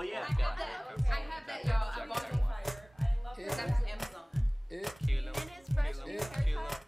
Oh yeah. I have that. I have that, y'all. I bought it. Fire. I love Yeah. her. That was Amazon. It, Kilo. And his fresh Kilo. new Kilo. haircut.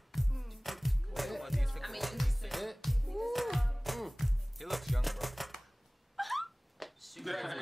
What, these hmm. for I mean, you just said it. He looks young, bro. super. Okay.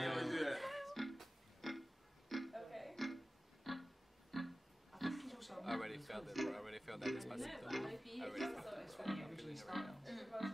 I already felt it, bro. I already felt that despacito. I already felt it. Never know.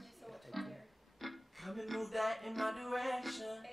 She's about to be so. Come and move that in my direction.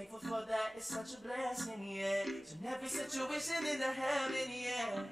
Thankful for that, it's such a blessing, yeah. In every situation in the heaven, yeah.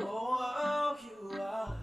Oh, you are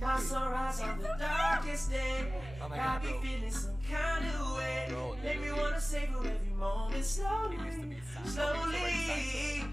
my sunrise on the darkest day. Oh my God, me bro. feeling some kind of way. Bro, Make me wanna savor every moment slowly, He needs to slowly.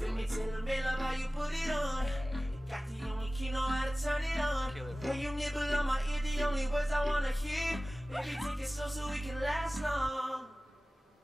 Let me tell babe, love how you put it on. Got the only key, know how to turn it on. Kill it, bro. When you nibble on my ear, the only words I wanna hear. Baby, take it slow so we can last long.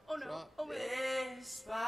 Oh no. Oh wait. Despacito,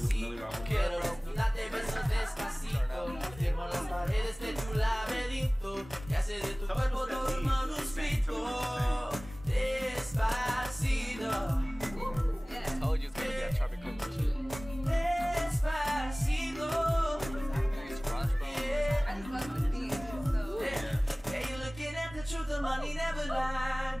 money never lied.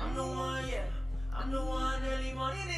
I'm the one, yeah. I'm the one early morning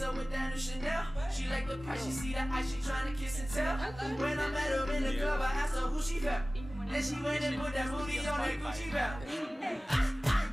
her up with that new Chanel. She like the price, she see that ice, she tryna kiss and tell. When I met her in the club, I asked her who she felt. Then she went and put that booty on her Gucci belt.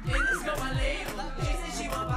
And this got my label. She said she want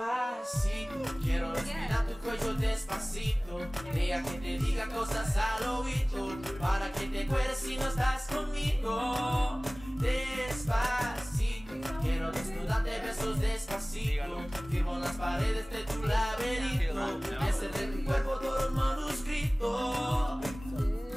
Despacito, quiero respirar tu cuello despacito. Deja que te diga cosas al oído. Para que te acuerdes si no estás conmigo. Despacito, quiero desnudarte besos despacito. Firmo las paredes de tu laberinto. Hacer de tu cuerpo todo un manuscrito.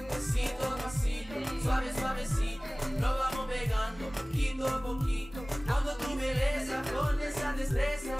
Pasito a pasito, suave suavecito, lo vamos pegando poquito a poquito. Cuando tu belleza con esa destreza,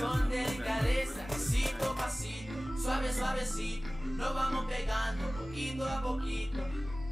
con delicadeza. Pasito a pasito, suave suavecito, lo vamos pegando poquito a poquito.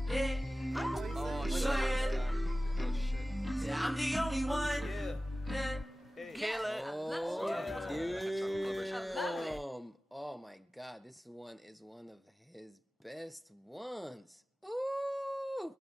Yeah. Oh, Go shit. ahead. Oh, shit. Say, I'm the only one. Yeah. Eh, Kill it. Oh, damn. Um, oh my god, this one is one of his best ones. Ooh.